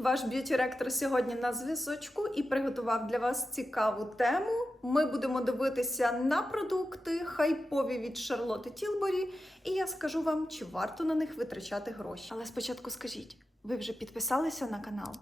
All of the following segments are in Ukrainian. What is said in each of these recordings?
Ваш б'юті-ректор сьогодні на зв'язочку і приготував для вас цікаву тему. Ми будемо дивитися на продукти хайпові від Шарлоти Тілборі, і я скажу вам, чи варто на них витрачати гроші. Але спочатку скажіть, ви вже підписалися на канал?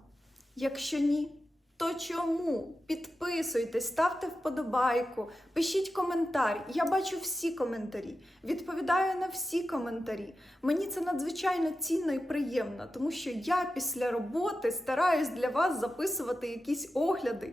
Якщо ні, то чому? Підписуйтесь, ставте вподобайку, пишіть коментар. Я бачу всі коментарі, відповідаю на всі коментарі. Мені це надзвичайно цінно і приємно, тому що я після роботи стараюсь для вас записувати якісь огляди.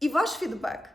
І ваш фідбек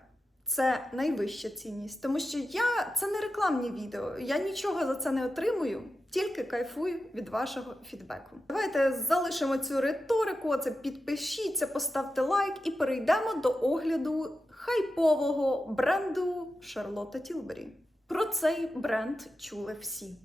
це найвища цінність, тому що я це не рекламні відео, я нічого за це не отримую, тільки кайфую від вашого фідбеку. Давайте залишимо цю риторику. Це підпишіться, поставте лайк і перейдемо до огляду хайпового бренду Шарлотта Тілбері. Про цей бренд чули всі.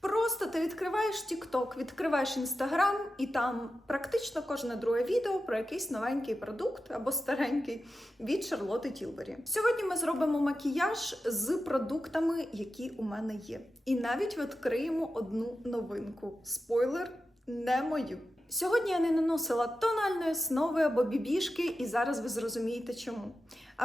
Просто ти відкриваєш TikTok, відкриваєш Instagram, і там практично кожне друге відео про якийсь новенький продукт або старенький від Шарлоти Тілбері. Сьогодні ми зробимо макіяж з продуктами, які у мене є. І навіть відкриємо одну новинку. Спойлер, не мою. Сьогодні я не наносила тональної основи або бібішки, і зараз ви зрозумієте чому. А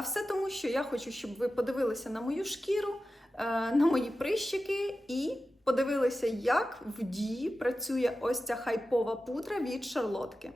все тому, що я хочу, щоб ви подивилися на мою шкіру, е, на мої прищики і подивилися, як в дії працює ось ця хайпова пудра від шарлотки.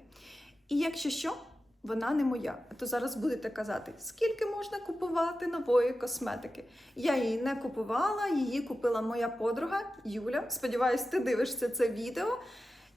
І якщо що, вона не моя. То зараз будете казати, скільки можна купувати нової косметики. Я її не купувала, її купила моя подруга Юля. Сподіваюсь, ти дивишся це відео.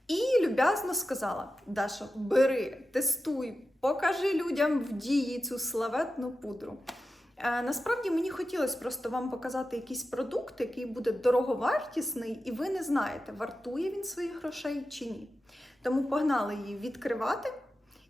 І люб'язно сказала: Даша, бери, тестуй, покажи людям в дії цю славетну пудру. Е, Насправді мені хотілося просто вам показати якийсь продукт, який буде дороговартісний, і ви не знаєте, вартує він своїх грошей чи ні. Тому погнали її відкривати,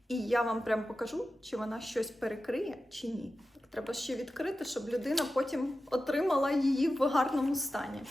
і я вам прям покажу, чи вона щось перекриє чи ні. Треба ще відкрити, щоб людина потім отримала її в гарному стані.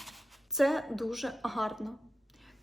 Це дуже гарно.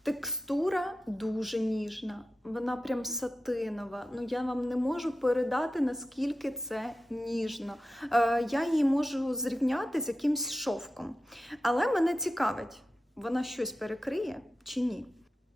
Текстура дуже ніжна, вона прям сатинова. Ну я вам не можу передати, наскільки це ніжно. Е, я її можу зрівняти з якимсь шовком. Але мене цікавить, вона щось перекриє чи ні.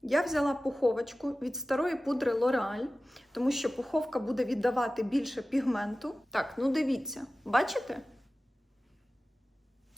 Я взяла пуховочку від старої пудри L'Oreal, тому що пуховка буде віддавати більше пігменту. Так, ну дивіться, бачите?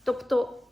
Тобто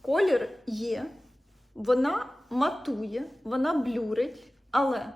колір є, вона матує, вона блюрить, але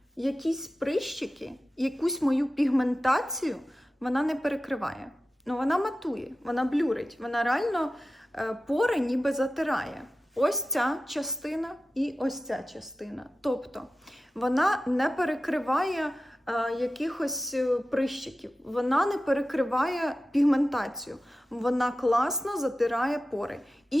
якісь прищики, якусь мою пігментацію вона не перекриває. Ну, вона матує, вона блюрить, вона реально е, пори ніби затирає. Ось ця частина і ось ця частина. Тобто вона не перекриває е, якихось е, прищиків, вона не перекриває пігментацію, вона класно затирає пори. І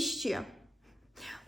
ще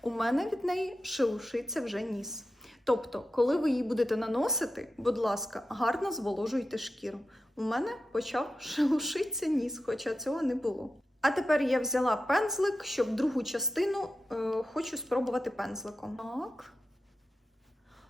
у мене від неї шелушиться вже ніс. Тобто, коли ви її будете наносити, будь ласка, гарно зволожуйте шкіру. У мене почав шелушитися ніс, хоча цього не було. А тепер я взяла пензлик, щоб другу частину е, хочу спробувати пензликом. Так.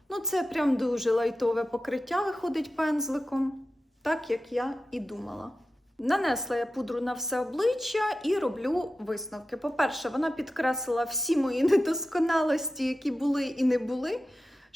Ну, це прям дуже лайтове покриття виходить пензликом, так як я і думала. Нанесла я пудру на все обличчя і роблю висновки. По-перше, вона підкреслила всі мої недосконалості, які були і не були.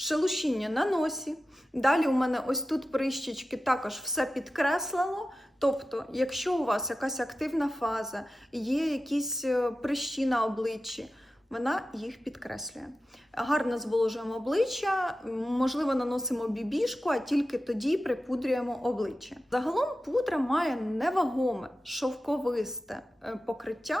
Шелушіння на носі. Далі у мене ось тут прищечки також все підкреслило. Тобто, якщо у вас якась активна фаза, є якісь е, прищі на обличчі, вона їх підкреслює. Гарно зволожуємо обличчя, можливо, наносимо бібішку, а тільки тоді припудрюємо обличчя. Загалом пудра має невагоме, шовковисте е, покриття,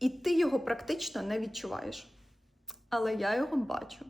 і ти його практично не відчуваєш. Але я його бачу.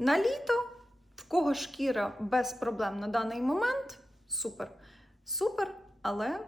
На літо, в кого шкіра без проблем на даний момент, супер. Супер, але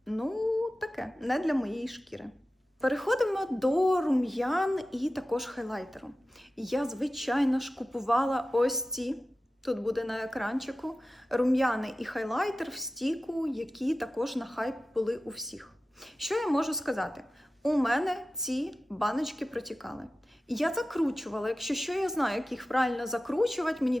ну таке, не для моєї шкіри. Переходимо до рум'ян і також хайлайтеру. Я, звичайно ж, купувала ось ці. Тут буде на екранчику рум'яни і хайлайтер в стіку, які також на хайп були у всіх. Що я можу сказати? У мене ці баночки протікали. Я закручувала, якщо що я знаю, як їх правильно закручувати, мені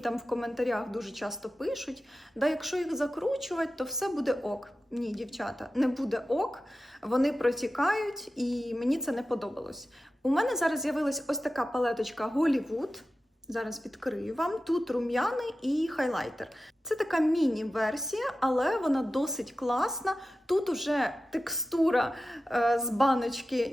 там в коментарях дуже часто пишуть. Да, якщо їх закручувати, то все буде ок. Ні, дівчата, не буде ок. Вони протікають, і мені це не подобалось. У мене зараз з'явилась ось така палеточка Голівуд. Зараз відкрию вам. Тут рум'яний і хайлайтер. Це така міні-версія, але вона досить класна. Тут уже текстура е, з баночки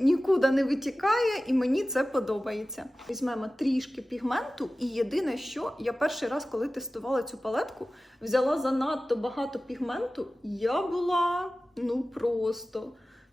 нікуди не витікає, і мені це подобається. Візьмемо трішки пігменту, і єдине, що я перший раз, коли тестувала цю палетку, взяла занадто багато пігменту. Я була ну просто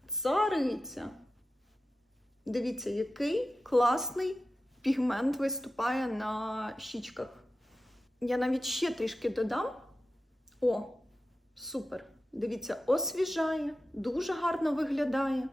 цариця. Дивіться, який класний пігмент виступає на щічках. Я навіть ще трішки додам. О, супер! Дивіться, освіжає, дуже гарно виглядає.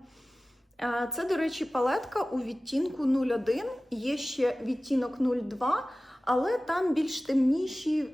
Е, Це, до речі, палетка у відтінку 01, є ще відтінок 02, але там більш темніші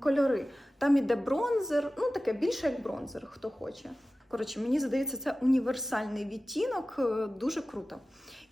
кольори. Там іде бронзер, ну таке більше як бронзер, хто хоче. Коротше, мені здається, це універсальний відтінок, е, дуже круто.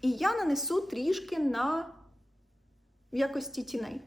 І я нанесу трішки на в якості тіней.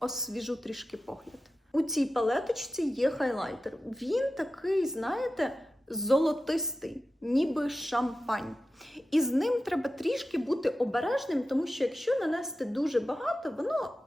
Освіжу трішки погляд. У цій палеточці є хайлайтер. Він такий, знаєте, золотистий, ніби шампань. І з ним треба трішки бути обережним, тому що якщо нанести дуже багато, воно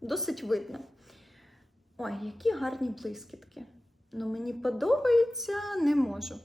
досить видно. Ой, які гарні блискітки. Ну, мені подобається, не можу.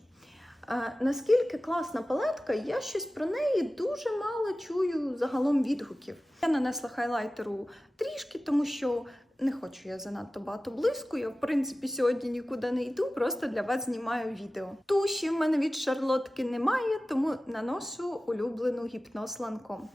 Наскільки класна палетка, я щось про неї дуже мало чую загалом відгуків. Я нанесла хайлайтеру трішки, тому що не хочу я занадто багато блиску. Я, в принципі, сьогодні нікуди не йду, просто для вас знімаю відео. Туші в мене від шарлотки немає, тому наношу улюблену гіпноз ланком.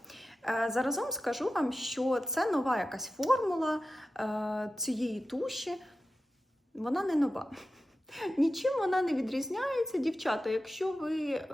Е, Заразом скажу вам, що це нова якась формула е, цієї туші. Вона не нова. Нічим вона не відрізняється, дівчата. Якщо ви е,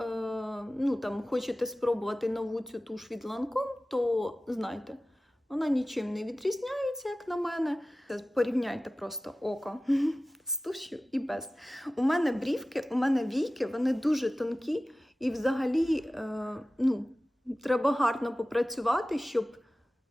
ну, там, хочете спробувати нову цю туш від ланком, то знайте, вона нічим не відрізняється, як на мене. Порівняйте просто око з тушю і без. У мене брівки, у мене війки, вони дуже тонкі, і взагалі е, ну, треба гарно попрацювати, щоб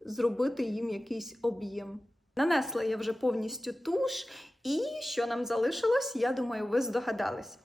зробити їм якийсь об'єм. Нанесла я вже повністю туш, і що нам залишилось, я думаю, ви здогадались.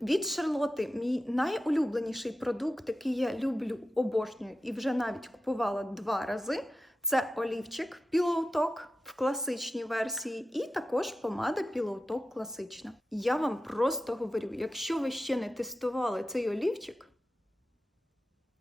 Від Шарлоти мій найулюбленіший продукт, який я люблю, обожнюю і вже навіть купувала два рази. Це олівчик Pillow Talk в класичній версії, і також помада Pillow Talk класична. Я вам просто говорю: якщо ви ще не тестували цей олівчик,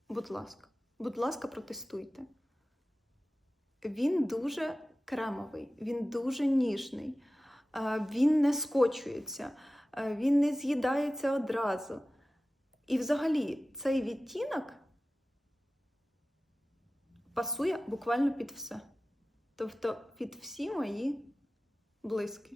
будь ласка, будь ласка, протестуйте. Він дуже кремовий, він дуже ніжний, він не скочується, він не з'їдається одразу. І взагалі цей відтінок пасує буквально під все. Тобто під всі мої блиски.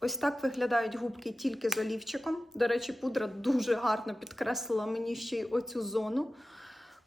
Ось так виглядають губки тільки з олівчиком. До речі, пудра дуже гарно підкреслила мені ще й оцю зону.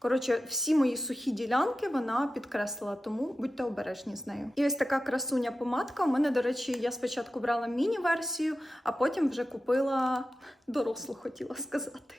Коротше, всі мої сухі ділянки вона підкреслила, тому будьте обережні з нею. І ось така красуня помадка. У мене, до речі, я спочатку брала міні-версію, а потім вже купила дорослу, хотіла сказати.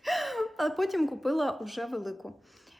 А потім купила вже велику.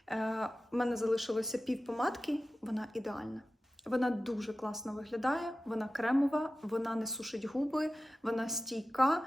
Е, У мене залишилося пів помадки, вона ідеальна. Вона дуже класно виглядає, вона кремова, вона не сушить губи, вона стійка,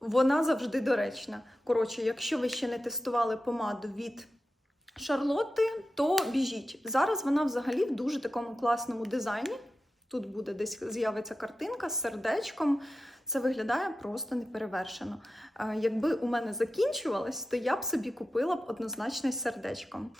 вона завжди доречна. Коротше, якщо ви ще не тестували помаду від Шарлотти, то біжіть. Зараз вона взагалі в дуже такому класному дизайні. Тут буде десь з'явиться картинка з сердечком. Це виглядає просто неперевершено. Е, Якби у мене закінчувалось, то я б собі купила б однозначно з сердечком.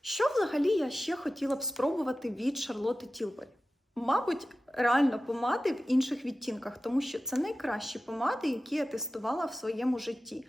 Що взагалі я ще хотіла б спробувати від Шарлотти Тілбері? Мабуть, реально помади в інших відтінках, тому що це найкращі помади, які я тестувала в своєму житті.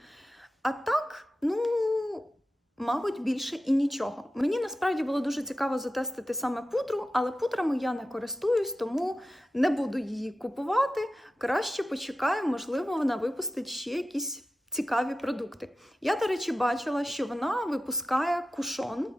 А так, ну. Мабуть, більше і нічого. Мені насправді було дуже цікаво затестити саме пудру, але пудрами я не користуюсь, тому не буду її купувати. Краще почекаю, можливо, вона випустить ще якісь цікаві продукти. Я, до речі, бачила, що вона випускає кушон.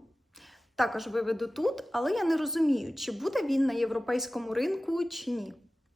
Також виведу тут, але я не розумію, чи буде він на європейському ринку чи ні.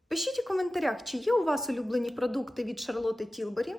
Пишіть у коментарях, чи є у вас улюблені продукти від Шарлоти Тілбері.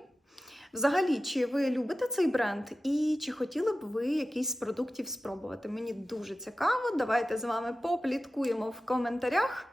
Взагалі, чи ви любите цей бренд і чи хотіли б ви якийсь з продуктів спробувати? Мені дуже цікаво. Давайте з вами попліткуємо в коментарях.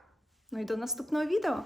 Ну і до наступного відео.